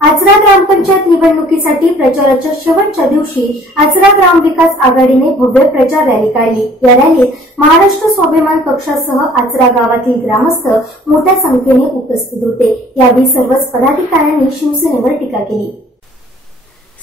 आचरा ग्रामपंचायत निवडणुकीसाठी प्रचाराच्या शेवटच्या दिवशी आचरा ग्रामविकास आघाडीने भव्य प्रचार रॅली काढली. या रॅलीत महाराष्ट्र स्वाभिमान पक्षासह आचरा गावातील ग्रामस्थ मोठ्या संख्येने उपस्थित होते. यावेळी सर्वच पदाधिकाऱ्यांनी शिवसेनेवर टीका केली.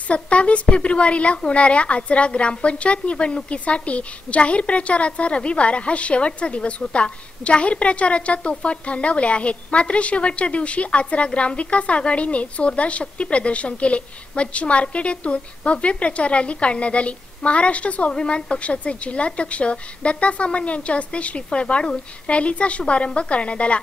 सत्तावीस फेब्रुवारीला होणाऱ्या आचरा ग्रामपंचायत निवडणुकीसाठी जाहीर प्रचाराचा रविवार हा शेवटचा दिवस होता. जाहीर प्रचाराच्या तोफा थंडावल्या आहेत. मात्र शेवटच्या दिवशी आचरा ग्रामविकास आघाडीने जोरदार शक्ती प्रदर्शन केले. मच्छी मार्केट येथून भव्य प्रचार रॅली काढण्यात आली. महाराष्ट्र स्वाभिमान पक्षाचे जिल्हाध्यक्ष दत्ता सामंत यांच्या हस्ते श्रीफळ वाढून रॅलीचा शुभारंभ करण्यात आला.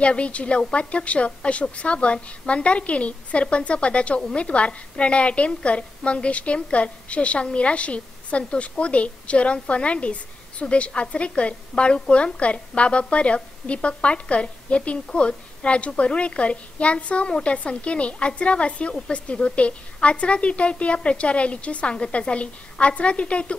यावेळी जिल्हा उपाध्यक्ष अशोक सावंत मंदार केणी सरपंच पदाच्या उमेदवार प्रणया टेमकर मंगेश टेमकर शशांक निराशी संतोष कोदे जरॉन फर्नांडिस सुदेश आचरेकर बाळू कोळंबकर बाबा परब दीपक पाटकर यतीन खोत राजू परुळेकर यांसह मोठ्या संख्येने आचरावासी उपस्थित होते. आचरा तिटा येथे या प्रचार रॅलीची सांगता झाली. आचरा तिटा येथे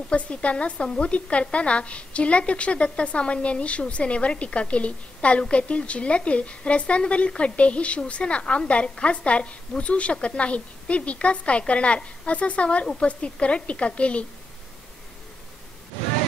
उपस्थितांना संबोधित करताना जिल्हाध्यक्ष दत्ता सामंत यांनी शिवसेनेवर टीका केली. तालुक्यातील जिल्ह्यातील रस्त्यांवरील खड्डे हे शिवसेना आमदार खासदार बुजवू शकत नाहीत. ते विकास काय करणार? असा सवाल उपस्थित करत टीका केली.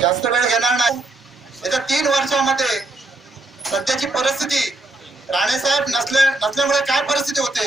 जास्त वेळ घेणार नाही. येत्या तीन वर्षामध्ये सध्याची परिस्थिती राणेसाहेब नसले नसल्यामुळे काय परिस्थिती होते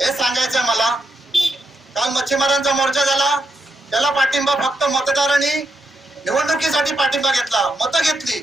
हे सांगायचं मला. काल मच्छीमारांचा मोर्चा झाला. त्याला पाठिंबा फक्त मतदारांनी निवडणुकीसाठी पाठिंबा घेतला मतं घेतली.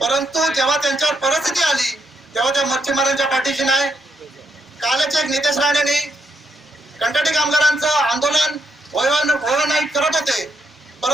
परंतु जेव्हा त्यांच्यावर परिस्थिती आली तेव्हा त्या मच्छीमारांच्या पाठीशी नाही. कालच एक नितेश राणेंनी कंटाटी कामगारांचं आंदोलन वयवा नाही करत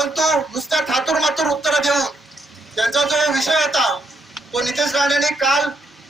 सांगतो नुसत्या ठातूर मातूर उत्तर देऊन त्यांचा जो विषय होता तो नितेश राणेंनी काल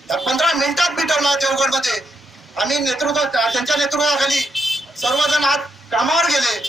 पंधरा मिनिटात मिटवला देवगडमध्ये आम्ही नेतृत्व त्यांच्या नेतृत्वाखाली सर्वजण आज कामावर गेले.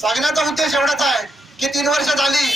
सांगण्याचा उद्देश एवढाच आहे की तीन वर्ष झाली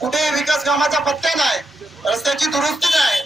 कुठे विकास कामाचा पत्ता नाही रस्त्याची दुरुस्ती नाही.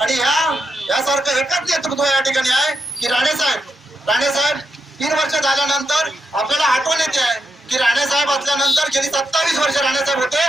आणि ह्या यासारखं एकच नेतृत्व या ठिकाणी आहे की राणेसाहेब. राणेसाहेब तीन वर्ष झाल्यानंतर आपल्याला आठवण येते आहे की राणेसाहेब असल्यानंतर गेली सत्तावीस वर्ष राणेसाहेब होते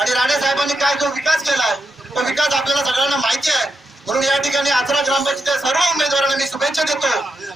आणि राणेसाहेबांनी काय जो विकास केलाय तो विकास आपल्याला सगळ्यांना माहिती आहे. म्हणून या ठिकाणी आचरा ग्रामपंचायत सर्व उमेदवारांना मी शुभेच्छा देतो.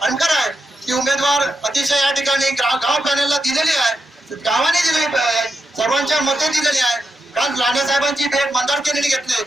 आणि खरं आहे की उमेदवार अतिशय या ठिकाणी गाव पॅनलला दिलेली आहे. गावाने दिली सर्वांच्या मते दिलेली आहे. कारण राणेसाहेबांची भेट मंदार घेतली.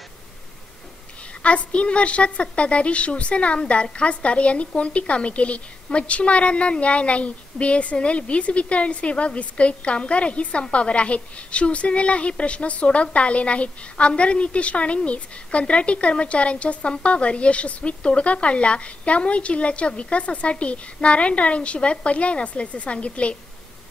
आज तीन वर्षात सत्ताधारी शिवसेना आमदार खासदार यांनी कोणती कामे केली? मच्छीमारांना न्याय नाही. बीएसएनएल वीज वितरण सेवा विस्कळीत कामगारही संपावर आहेत. शिवसेनेला हे प्रश्न सोडवता आले नाहीत. आमदार नितेश राणेंनीच कंत्राटी कर्मचाऱ्यांच्या संपावर यशस्वी तोडगा काढला. त्यामुळे जिल्ह्याच्या विकासासाठी नारायण राणेंशिवाय पर्याय नसल्याचे सांगितले.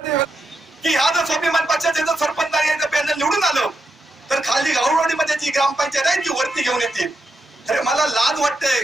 की ह्या जर स्वाभिमान पक्षाचे सरपंच निवडून आलं तर खाली मध्ये जी ग्रामपंचायत आहे ती वरती घेऊन येतील. अरे मला लाज वाटते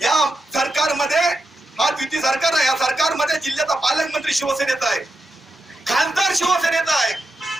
या सरकारमध्ये हा युती सरकार आहे या सरकारमध्ये जिल्ह्याचा पालकमंत्री शिवसेनेचा आहे. खासदार शिवसेनेचा आहे.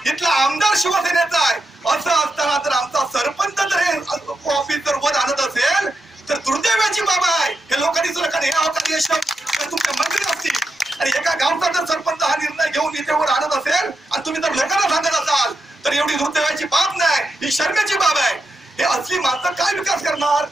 इथला आमदार शिवसेनेचा आहे. असं असताना तर आमचा सरपंच जर ऑफिस जर वर आणत असेल तर दुर्दैवाची बाबा आहे हे लोकांनी जर हे अवकाळी तर तुमच्या मंत्री असतील आणि एका गावचा जर सरपंच हा निर्णय घेऊन इथे वर आणत असेल आणि तुम्ही जर लोकांना सांगत असाल तर एवढी दुर्दैवाची बाब नाही ही शर्मेची बाब आहे. हे असली माणसं काय विकास करणार?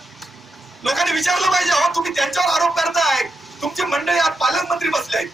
लोकांनी विचारलं पाहिजे हो तुम्ही त्यांच्यावर आरोप करताय. तुमची मंडळी आज पालकमंत्री बसले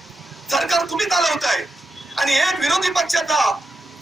सरकार तुम्ही चालवताय. आणि हे विरोधी पक्षाचा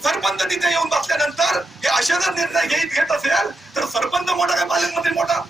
सरपंच तिथे येऊन बसल्यानंतर हे असे जर निर्णय घेत घेत असेल तर सरपंच मोठा का पालकमंत्री मोठा?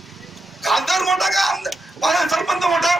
खासदार मोठा का सरपंच मोठा?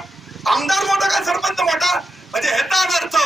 आमदार मोठा का सरपंच मोठा? म्हणजे ह्याचा अर्थ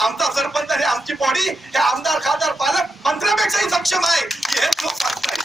आमचा सरपंच हे आमची बॉडी हे आमदार खासदार पालक मंत्र्यापेक्षाही सक्षम आहे की हेच लोक सांगताय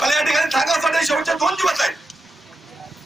मला या ठिकाणी सांगासाठी शेवटचे दोन दिवस आहे.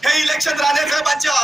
हे इलेक्शन राणे साहेबांच्या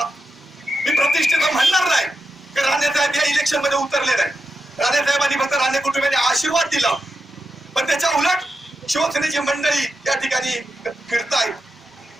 मी प्रतिष्ठेचं म्हणणार नाही की राणे साहेब या इलेक्शनमध्ये उतरले नाही. राणे साहेबांनी फक्त राणे कुटुंबाने आशीर्वाद दिला. पण त्याच्या उलट शिवसेनेची मंडळी या ठिकाणी फिरतायत.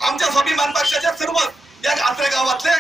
आमच्या स्वाभिमान पक्षाच्या सर्व या आसरे गावातले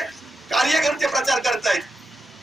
कार्यकर्ते प्रचार करतायत.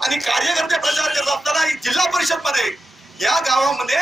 आणि कार्यकर्ते प्रचार करत असताना जिल्हा परिषदमध्ये या गावामध्ये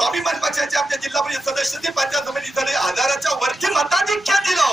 स्वाभिमान पक्षाचे आमच्या जिल्हा परिषद सदस्य पंचायत समिती झाले. हजाराच्या वरती मताधिक्य दिलं.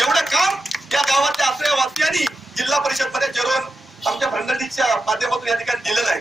एवढं काम या गावातल्या आश्रयवासियांनी जिल्हा परिषदमध्ये जरूर आमच्या भंडारीच्या माध्यमातून या ठिकाणी दिलेलं आहे.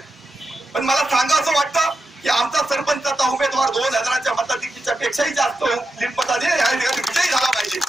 पण मला सांगा असं वाटतं की आमचा सरपंचाचा उमेदवार दोन हजाराच्या मताधिक्याच्या पेक्षाही जास्त लिंपताने या ठिकाणी विजयी झाला पाहिजे.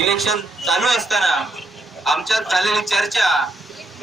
इलेक्शन चालू असताना आमच्यात झालेली चर्चा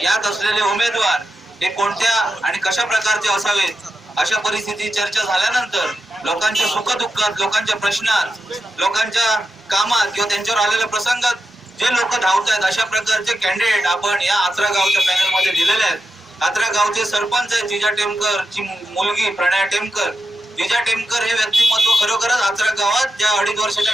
यात असलेले उमेदवार हे कोणत्या आणि कशा प्रकारचे असावेत? अशा परिस्थिती चर्चा झाल्यानंतर लोकांच्या सुखदुःखात लोकांच्या प्रश्नात लोकांच्या कामात किंवा त्यांच्यावर आलेल्या प्रसंगात जे लोक धावत आहेत अशा प्रकारचे कॅन्डिडेट आपण या आत्रा गावच्या पॅनलमध्ये दिलेले आहेत. आत्रा गावचे सरपंच आहे जिजा टेमकर ची मुलगी प्रणया टेमकर. जिजा टेमकर हे व्यक्तिमत्व खरोखरच आत्रा गावात ज्या अडीच वर्षाच्या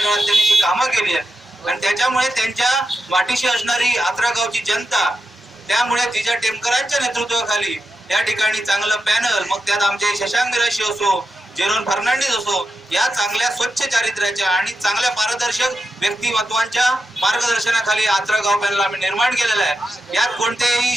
काळात त्यांनी जी कामं केली आहेत. आणि त्याच्यामुळे त्यांच्या वाटीशी असणारी आत्रा गावची जनता त्यामुळे जिजा टेमकरांच्या नेतृत्वाखाली या ठिकाणी चांगलं पॅनल मग त्यात आमचे शशांक मिराशी असो जेरोन फर्नांडिस असो या चांगल्या स्वच्छ चारित्र्याच्या आणि चांगल्या पारदर्शक व्यक्तिमत्वांच्या मार्गदर्शनाखाली आत्रा गाव पॅनल आम्ही निर्माण केलेला आहे. यात कोणत्याही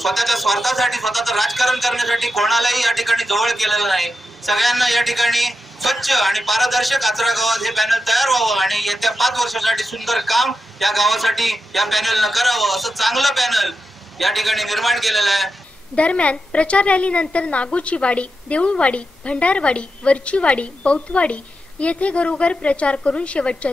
स्वतःच्या स्वार्थासाठी स्वतःचं राजकारण करण्यासाठी कोणालाही या ठिकाणी जवळ केलेलं नाही. सगळ्यांना या ठिकाणी स्वच्छ आणि पारदर्शक आचरा गावात हे पॅनल तयार व्हावं आणि येत्या पाच वर्षासाठी सुंदर काम या गावासाठी या पॅनलनं करावं असं चांगलं पॅनल या ठिकाणी निर्माण केलेलं आहे. दरम्यान प्रचार रॅलीनंतर नागोची वाडी देऊळवाडी भंडारवाडी वरचीवाडी बौद्धवाडी येथे घरोघर प्रचार करून शेवटच्या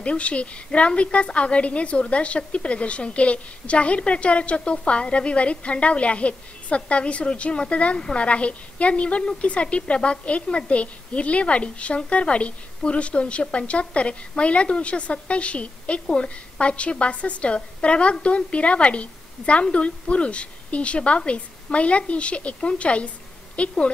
दिवशी ग्रामविकास आघाडीने जोरदार शक्ती प्रदर्शन केले. जाहीर प्रचाराच्या तोफा रविवारी थंडावल्या आहेत. सत्तावीस रोजी मतदान होणार आहे. या निवडणुकीसाठी प्रभाग एक मध्ये हिरलेवाडी शंकरवाडी पुरुष दोनशे पंच्याहत्तर महिला दोनशे सत्याऐंशी एकूण पाचशे बासष्ट प्रभाग दोन पिरावाडी जामडूल पुरुष तीनशे बावीस महिला तीनशे एकोणचाळीस एकूण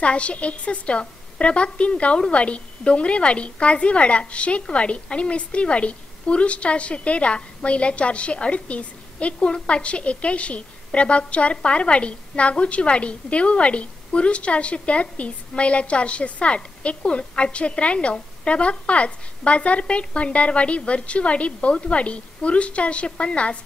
सहाशे एकसष्ट प्रभाग तीन गाऊडवाडी डोंगरेवाडी काझीवाडा शेखवाडी आणि मेस्त्रीवाडी पुरुष चारशे तेरा महिला चारशे अडतीस एकूण पाचशे एक्याऐंशी प्रभाग चार पारवाडी नागोचीवाडी देववाडी पुरुष चारशे तेहतीस महिला चारशे साठ एकूण आठशे त्र्याण्णव प्रभाग पाच बाजारपेठ भंडारवाडी वरचीवाडी बौद्धवाडी पुरुष चारशे पन्नास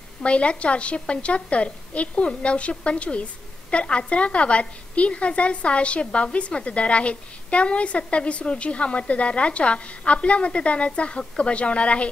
महिला चारशे पंच्याहत्तर एकूण नऊशे पंचवीस. तर आचरा गावात तीन हजार सहाशे बावीस मतदार आहेत. त्यामुळे सत्तावीस रोजी हा मतदार राजा आपला मतदानाचा हक्क बजावणार आहे.